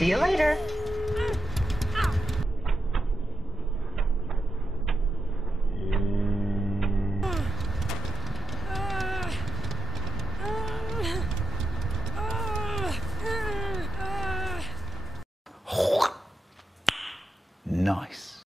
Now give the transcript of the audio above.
See you later. Nice.